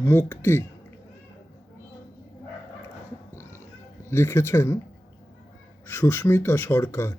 মুক্তি লিখেছেন সুস্মিতা সরকার।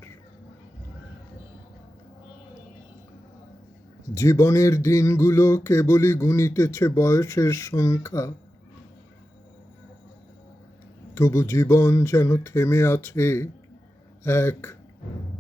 জীবনের দিনগুলো কেবলই গুনিতেছে বয়সের সংখ্যা। তবু জীবন যেন থেমে আছে এক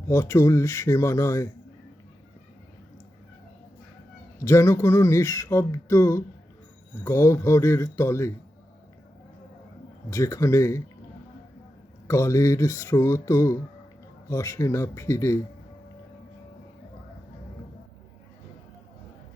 অচল সীমানায়। যেন কোনো নিঃশব্দ গহ্বরের তলে, যেখানে কালের স্রোত আসে না ফিরে।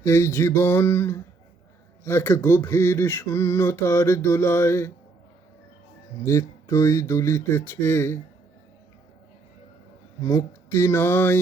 এই জীবন এক গভীর শূন্যতার দোলায় নিত্যই দুলিতেছে। মুক্তি নাই,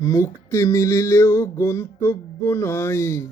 মুক্তি মিলিলেও গন্তব্য নাই।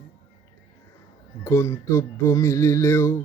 গন্তব্য মিলিলেও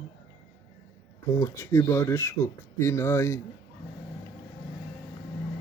পৌঁছিবার শক্তি নাই।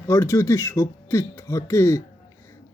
আর যদি শক্তি থাকে,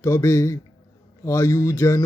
তবে আয়ু যেন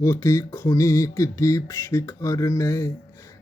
অতি ক্ষণিক দ্বীপ শিখার ন্যায়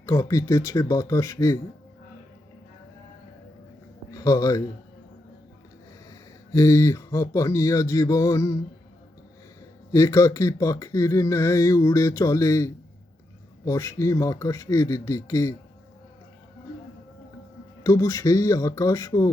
কাঁপিতেছে বাতাসে। হায়, এই হাঁপানিয়া জীবন একাকী পাখির ন্যায় উড়ে চলে। অসীম আকাশের দিকে। তবু সেই আকাশও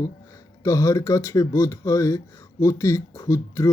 তাহার কাছে বোধ হয় অতি ক্ষুদ্র,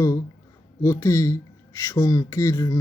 অতি সংকীর্ণ।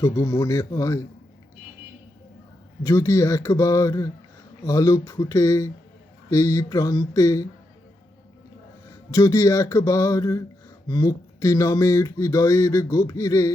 তবু মনে হয়, যদি একবার আলো ফুটে এই প্রান্তে, যদি একবার মুক্তি নামের হৃদয়ের গভীরে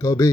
তবে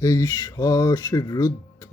এই শ্বাস রুদ্ধ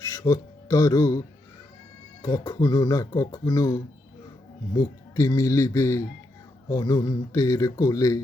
সত্যারও কখনো না কখনো মুক্তি মিলিবে অনন্তের কোলে।